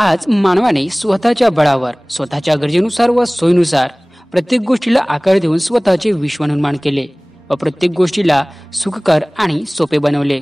आज मानवाने स्वतःच्या बळावर स्वतःच्या गरजेनुसार व सोयीनुसार प्रत्येक गोष्टीला आकार देऊन स्वतःचे विश्व निर्माण केले व प्रत्येक गोष्टीला सुखकर आणि सोपे बनवले.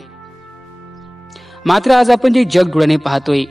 मात्र आज आपण जे जग डोळ्याने पाहतोय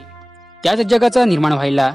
त्याच जगाचा निर्माण व्हायला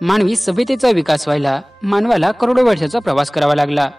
मानवी सभ्यतेचा विकास व्हायला मानवाला करोडो वर्षाचा प्रवास करावा लागला.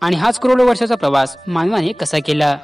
आणि हाच करोडो वर्षाचा प्रवास मानवाने कसा केला?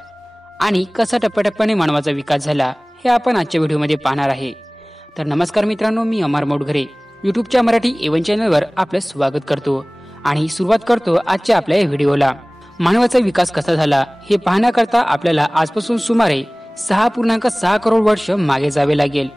आणि कसा टप्प्याटप्प्याने मानवाचा विकास झाला हे आपण आजच्या व्हिडिओमध्ये पाहणार आहे. तर नमस्कार मित्रांनो मी अमर मोडघरे. युट्यूबच्या मराठी एवन चॅनलवर आपलं स्वागत करतो आणि सुरुवात करतो आजच्या आपल्या या व्हिडिओला. मानवाचा विकास कसा झाला हे पाहण्याकरता आपल्याला आजपासून सुमारे सहा पूर्णांक सहा करोड वर्ष मागे जावे लागेल.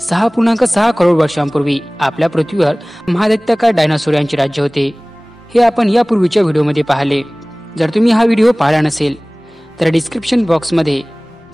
सहा पूर्णांक सहा करोड वर्षांपूर्वी आपल्या पृथ्वीवर महादैत्यकार डायनासोर यांचे राज्य होते. हे आपण यापूर्वीच्या व्हिडिओमध्ये पाहिले. जर तुम्ही हा व्हिडिओ पाहिला नसेल तर डिस्क्रिप्शन बॉक्समध्ये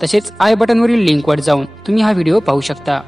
तसेच आय बटनवरील लिंकवर जाऊन तुम्ही हा व्हिडिओ पाहू शकता.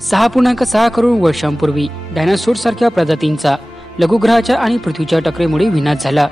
सहा पूर्णांक सहा करोड वर्षांपूर्वी डायनासोर सारख्या प्रजातींचा लघुग्रहाच्या आणि पृथ्वीच्या टकरेमुळे विनाश झाला.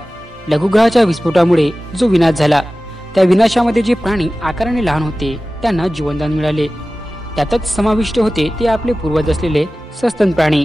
लघुग्रहाच्या विस्फोटामुळे जो विनाश झाला त्या विनाशामध्ये जे प्राणी आकाराने लहान होते त्यांना जीवनदान मिळाले. त्यातच समाविष्ट होते ते आपले पूर्वज असलेले सस्तन प्राणी.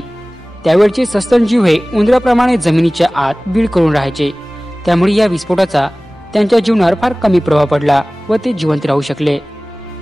त्यावेळचे सस्तन जीव हे उंदराप्रमाणे जमिनीच्या आत बीड करून राहायचे. त्यामुळे या विस्फोटाचा त्यांच्या जीवनावर फार कमी प्रभाव पडला व ते जिवंत राहू शकले.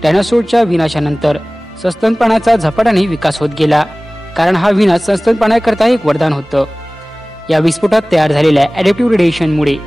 डायनासोरच्या विनाशानंतर सस्तनपणाचा झपाट्याने विकास होत गेला. कारण हा विनाश संस्तनपणाकरता एक वरदान होतं. या विस्फोटात तयार झालेल्या ॲडेप्टिव्ह रेडिएशनमुळे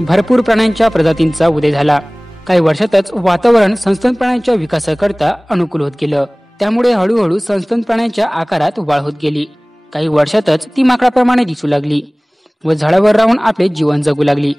भरपूर प्राण्यांच्या प्रजातींचा उदय झाला. काही वर्षातच वातावरण संस्तन प्राण्यांच्या विकासाकरता अनुकूल होत गेलं. त्यामुळे हळूहळू संस्तन प्राण्यांच्या आकारात वाढ होत गेली. काही वर्षातच ती माकडाप्रमाणे दिसू लागली व झाडावर राहून आपले जीवन जगू लागली.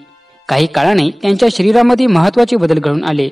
काही काळाने त्यांच्या शरीरामध्ये महत्त्वाचे बदल घडून आले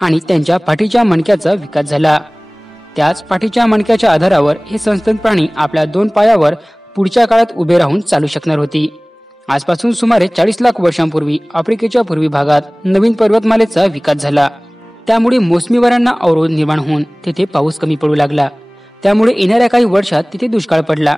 आणि त्यांच्या पाठीच्या मणक्याचा विकास झाला. त्याच पाठीच्या मणक्याच्या आधारावर हे संस्तन प्राणी आपल्या दोन पायावर पुढच्या काळात उभे राहून चालू शकणार होती. आजपासून सुमारे चाळीस लाख वर्षांपूर्वी आफ्रिकेच्या पूर्वी भागात नवीन पर्वतमालेचा विकास झाला. त्यामुळे मोसमी वाऱ्यांना अवरोध निर्माण होऊन तिथे पाऊस कमी पडू लागला. त्यामुळे येणाऱ्या काही वर्षात तिथे दुष्काळ पडला.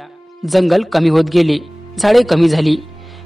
जंगल कमी होत गेले. झाडे कमी झाली.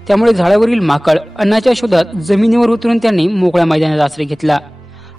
त्यामुळे झाडावरील माकड अन्नाच्या शोधात जमिनीवर उतरून त्यांनी मोकळ्या मैदानात आश्रय घेतला.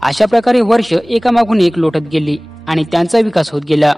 अशा प्रकारे वर्ष एकामागून एक लोटत गेली आणि त्यांचा विकास होत गेला.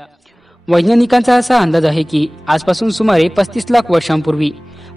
वैज्ञानिकांचा असा अंदाज आहे की आजपासून सुमारे पस्तीस लाख वर्षांपूर्वी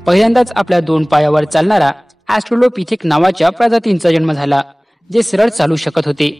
पहिल्यांदाच आपल्या दोन पायावर चालणारा ॲस्ट्रोलोपिथिक नावाच्या प्रजातींचा जन्म झाला जे सरळ चालू शकत होते.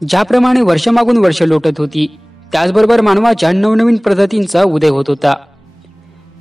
ज्याप्रमाणे वर्षामागून वर्ष लोटत होती त्याचबरोबर मानवाच्या नवनवीन प्रजातींचा उदय होत होता.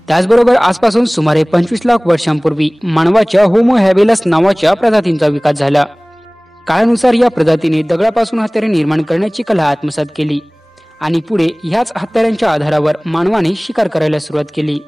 त्याचबरोबर आजपासून सुमारे पंचवीस लाख वर्षांपूर्वी मानवाच्या होमो हॅबेलस नावाच्या प्रजातींचा विकास झाला. काळानुसार या प्रजातीने दगडापासून हत्यारे निर्माण करण्याची कला आत्मसात केली आणि पुढे ह्याच हत्यारांच्या आधारावर मानवाने शिकार करायला सुरुवात केली.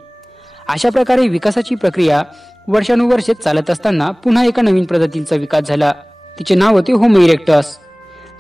अशा प्रकारे विकासाची प्रक्रिया वर्षानुवर्षे चालत असताना पुन्हा एका नवीन प्रजातींचा विकास झाला. तिचे नाव होते होमो इरेक्टस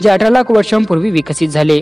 जे अठरा लाख वर्षांपूर्वी विकसित झाले.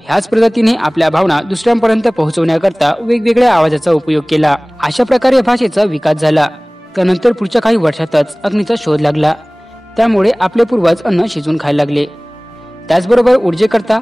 ह्याच प्रजातीने आपल्या भावना दुसऱ्यांपर्यंत पोहोचवण्याकरता वेगवेगळ्या आवाजाचा उपयोग केला. अशा प्रकारे भाषेचा विकास झाला. त्यानंतर पुढच्या काही वर्षातच अग्नीचा शोध लागला. त्यामुळे आपले पूर्वज अन्न शिजून खायला लागले. त्याचबरोबर ऊर्जेकरता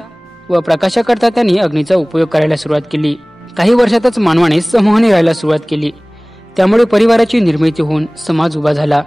व प्रकाशाकरता त्यांनी अग्नीचा उपयोग करायला सुरुवात केली. काही वर्षातच मानवाने समूहाने राहायला सुरुवात केली. त्यामुळे परिवाराची निर्मिती होऊन समाज उभा झाला.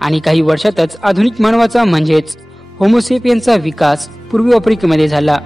आणि काही वर्षातच आधुनिक मानवाचा म्हणजेच होमोसेपियनचा विकास पूर्वी आफ्रिकेमध्ये झाला.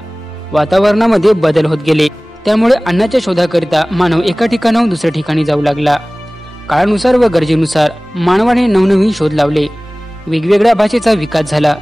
वातावरणामध्ये बदल होत गेले. त्यामुळे अन्नाच्या शोधाकरिता मानव एका ठिकाणाहून दुसऱ्या ठिकाणी जाऊ लागला. काळानुसार व गरजेनुसार मानवाने नवनवीन शोध लावले. वेगवेगळ्या भाषेचा विकास झाला.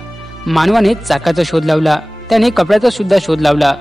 मानवाने चाकाचा शोध लावला. त्याने कपड्याचा सुद्धा शोध लावला.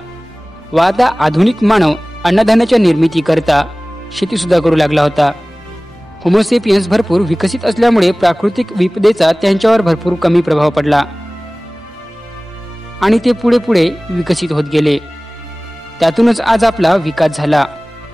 व आता आधुनिक मानव अन्नधान्याच्या निर्मिती करता शेती सुद्धा करू लागला होता. होमोसेपियन्स भरपूर विकसित असल्यामुळे प्राकृतिक विपदेचा त्यांच्यावर भरपूर कमी प्रभाव पडला. आणि ते पुढे पुढे विकसित होत गेले. त्यातूनच आज आपला विकास झाला.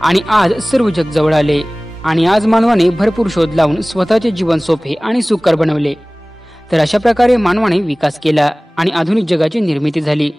आणि आज सर्व जग जवळ आले. आणि आज मानवाने भरपूर शोध लावून स्वतःचे जीवन सोपे आणि सुकर बनवले. तर अशा प्रकारे मानवाने विकास केला आणि आधुनिक जगाची निर्मिती झाली.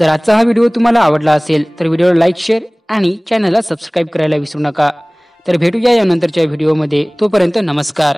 जर आजचा हा व्हिडिओ तुम्हाला आवडला असेल तर व्हिडिओला लाईक शेअर आणि चॅनलला सबस्क्राईब करायला विसरू नका. तर भेटूया या नंतरच्या व्हिडिओमध्ये. तोपर्यंत नमस्कार.